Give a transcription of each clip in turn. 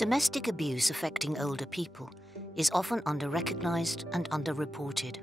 Domestic abuse affecting older people is often under-recognized and under-reported.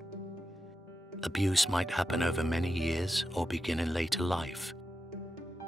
Abuse might happen over many years or begin in later life.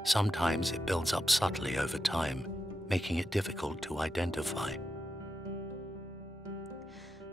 Sometimes it builds up subtly over time, making it difficult to identify.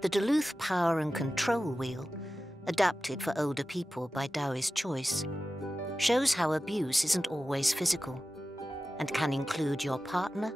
The Duluth Power and Control Wheel, adapted for older people by Dewis Choice, shows how abuse isn't always physical and can include your partner,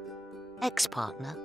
ex-partner,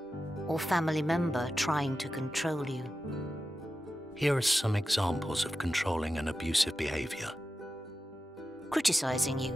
or family member trying to control you. Here are some examples of controlling an abusive behavior. Criticizing you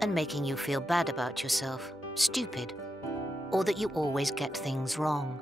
and making you feel bad about yourself, stupid, or that you always get things wrong.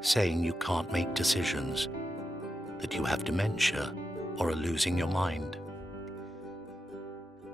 Saying you can't make decisions, that you have dementia, or are losing your mind.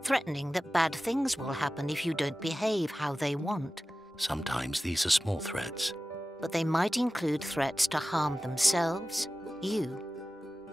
Threatening that bad things will happen if you don't behave how they want. Sometimes these are small threats. But they might include threats to harm themselves, you,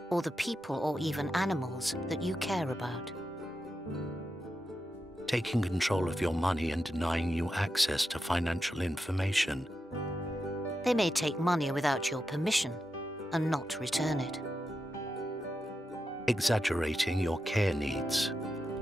or the people or even animals that you care about. Taking control of your money and denying you access to financial information. They may take money without your permission and not return it. Exaggerating your care needs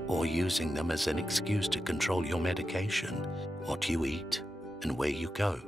or using them as an excuse to control your medication, what you eat, and where you go.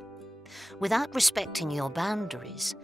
Without respecting your boundaries,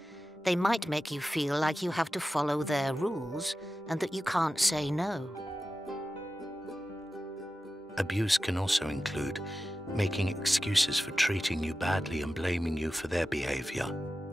they might make you feel like you have to follow their rules and that you can't say no. Abuse can also include making excuses for treating you badly and blaming you for their behavior,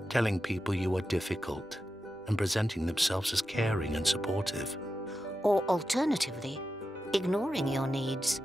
telling people you are difficult, and presenting themselves as caring and supportive. Or alternatively, ignoring your needs,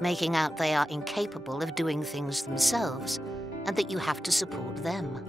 making out they are incapable of doing things themselves and that you have to support them.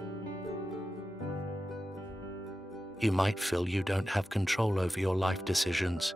You might feel you don't have control over your life decisions,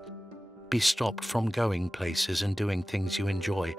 be stopped from going places and doing things you enjoy,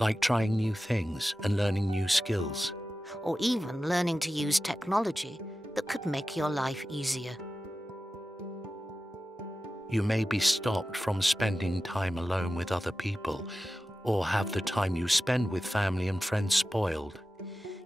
like trying new things and learning new skills. Or even learning to use technology that could make your life easier. You may be stopped from spending time alone with other people or have the time you spend with family and friends spoiled.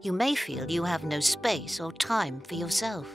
You may feel you have no space or time for yourself.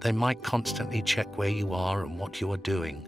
They might constantly check where you are and what you are doing,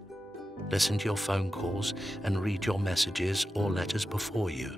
listen to your phone calls and read your messages or letters before you.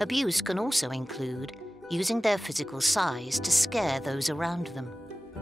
Abuse can also include using their physical size to scare those around them,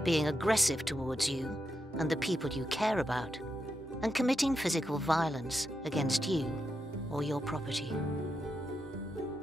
being aggressive towards you and the people you care about, and committing physical violence against you or your property.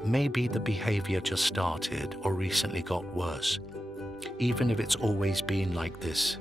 Maybe the behavior just started or recently got worse. Even if it's always been like this,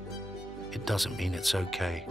it doesn't mean it's okay.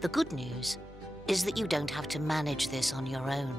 The good news is that you don't have to manage this on your own.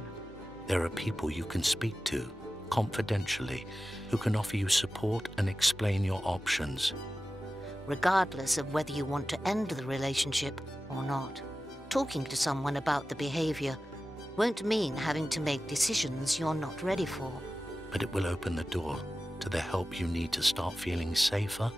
There are people you can speak to, confidentially, who can offer you support and explain your options. Regardless of whether you want to end the relationship or not, talking to someone about the behavior won't mean having to make decisions you're not ready for. But it will open the door to the help you need to start feeling safer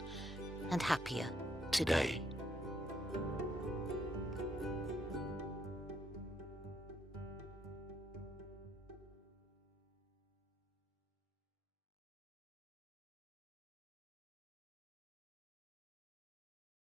and happier today. today.